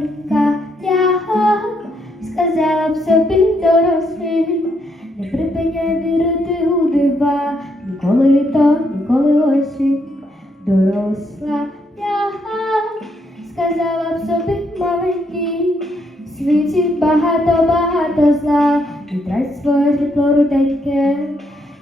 маленька я сказала б собі дорослі, не припиняй вірити у дива, ніколи літо, ніколи осінь, доросла я сказала б собі маленький, в світі багато, багато зла, віддай своє житло руденьке,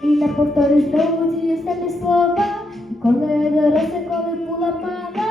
і не повторюй знову ті самі слова, коли я доросла, коли була мала,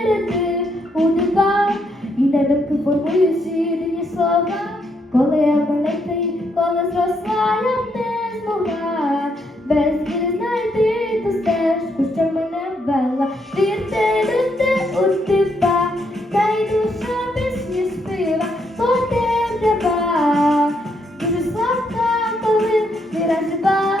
не думки формую всі єдині слова, коли я маленька коли зросла, я б не змогла без віри знайти ту стежку, що мене вела. Вірте, люди у дива, та й душа пісні співа, по темрява, дуже слабка, коли віра жива.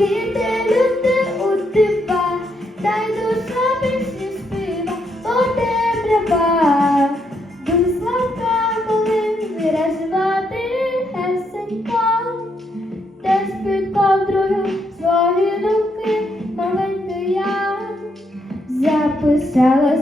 Вірте,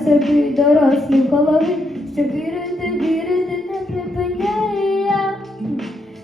собі дорослі в голові, що вірити, вірити не припиняє я.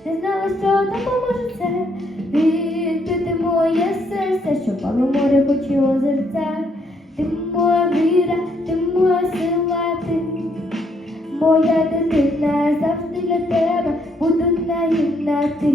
Не знала, що допоможе це відкрити моє серце, що пало море хоче озерця. Ти моя віра, ти моя сила, ти Моя дитина завжди для тебе буду наївна ти,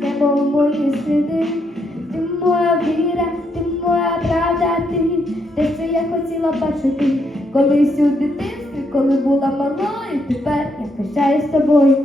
немов мої сліди. Ти моя віра, ти моя правда, ти, те, що я хотіла бачити колись у дитинстві, коли була малою, тепер я пишаюсь тобою.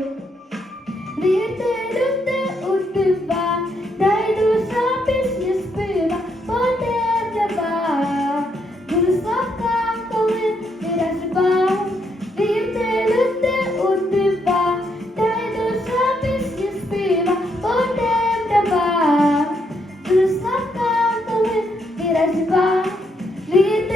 Вірте, люди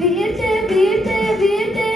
Virte, virte, virte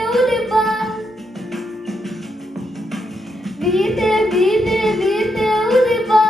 Vite, vite, vite virte ulipa.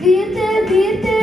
Vite, vite.